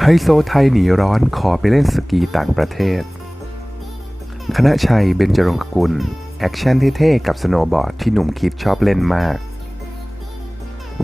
ไฮโซไทยหนีร้อนขอไปเล่นสกีต่างประเทศ คณะชัยเบญจรงคกุล แอคชั่นเท่ๆกับสโนว์บอร์ดที่หนุ่มคิดชอบเล่นมาก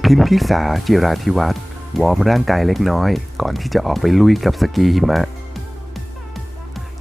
พิมพิสาจิราธิวัฒน์วอร์มร่างกายเล็กน้อย ก่อนที่จะออกไปลุยกับสกีหิมะ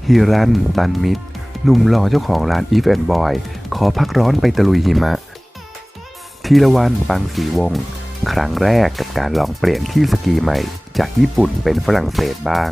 ฮิรัน ตันมิตร หนุ่มหล่อเจ้าของร้าน If and Boy ขอพักร้อนไปตะลุยหิมะ ทีละวัน ปังสีวงศ์ ครั้งแรกกับการลองเปลี่ยนที่สกีใหม่ จากญี่ปุ่นเป็นฝรั่งเศสบ้าง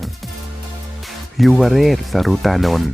ยูวเรศสรุตานนท์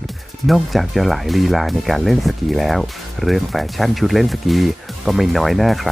นอกจากจะหลายลีลาในการเล่นสกีแล้ว เรื่องแฟชั่นชุดเล่นสกีก็ไม่น้อยหน้าใคร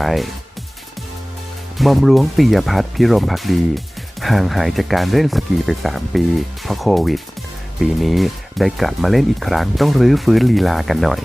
มอมหลวงปิยพัฒน์พิรมพักดี ห่างหายจากการเล่นสกีไป 3 ปี เพราะโควิด ปีนี้ได้กลับมาเล่นอีกครั้งต้องรื้อฟื้นลีลากันหน่อย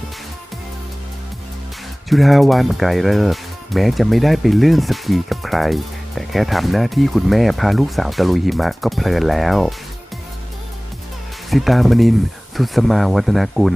จุฬาวันไกรเลิกษ์ แม้จะไม่ได้ไปลื่นสกีกับใคร แต่แค่ทำหน้าที่คุณแม่พาลูกสาวตะลุยหิมะก็เพลินแล้ว สิตามนิน สุดสมาวัฒนากุล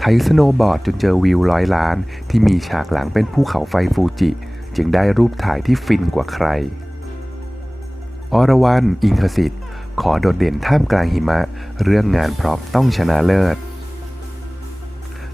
ไทยสโนว์บอร์ดจนเจอวิวร้อยล้าน ที่มีฉากหลังเป็นภูเขาไฟฟูจิ จึงได้รูปถ่ายที่ฟินกว่าใคร อรวรรณอิงคสิทธิ์ ขอโดดเด่นท่ามกลางหิมะ เรื่องงานพร็อพต้องชนะเลิศ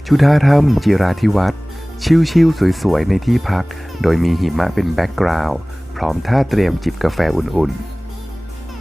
ชุธาธรรมจิราธิวัฒน ชิวๆสวยๆ ในที่พัก โดยมีหิมะเป็นแบ็กกราวด์พร้อมท่าเตรียมจิบกาแฟอุ่น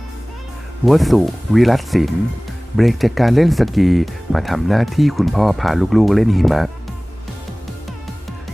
ๆวสุวิรัตศิลป์เบรกจากการเล่นสกีมาทำหน้าที่คุณพ่อพาลูกๆเล่นหิมะ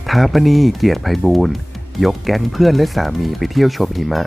ทาปนีเกียรติภัยบูรยกแก๊งเพื่อนและสามีไปเที่ยวชมหิมะ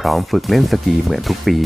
พร้อมฝึกเล่นสกีเหมือนทุกปี